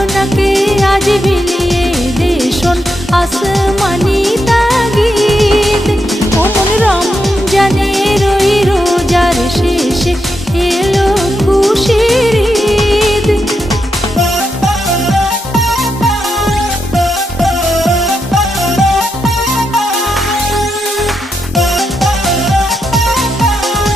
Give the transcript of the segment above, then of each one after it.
আলোনাকে আজ বিলিয়ে দেশন আসমানি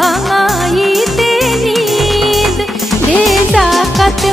हमारी दे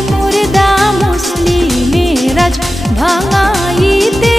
मुर्दा मुस्लिम रज भंगाई ते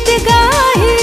গীত গাহে,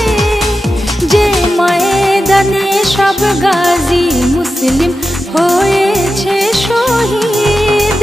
যে ময়দানে সব গাজী মুসলিম হয়েছে শহীদ।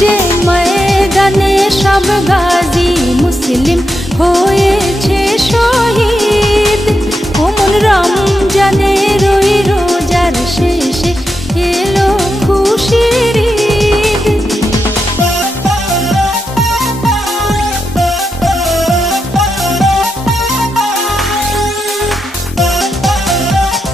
যে ময়দানে সব গাজী মুসলিম হয়েছে শহীদ।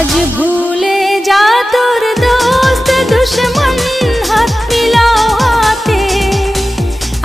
আজ ভুলে যা তোর দোস্ত দুশ্মন হাত মিলাও হাতে।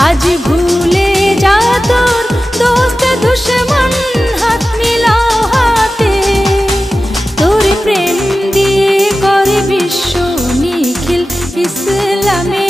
আজ ভুলে যা তোর দোস্ত দুশ্মন হাত মিলাও হাতে। তোর প্রেম দিয়ে করে বিশ্ব নিখিল ইসলামে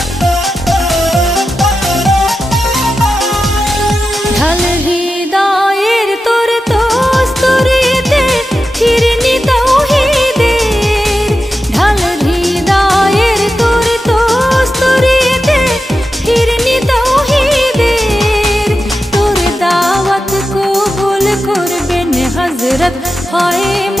phải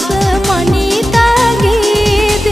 আসমানি তাগিদ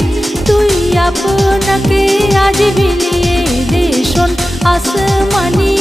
তুই আপনাকে আজ বিলিয়ে দেশন আসমানি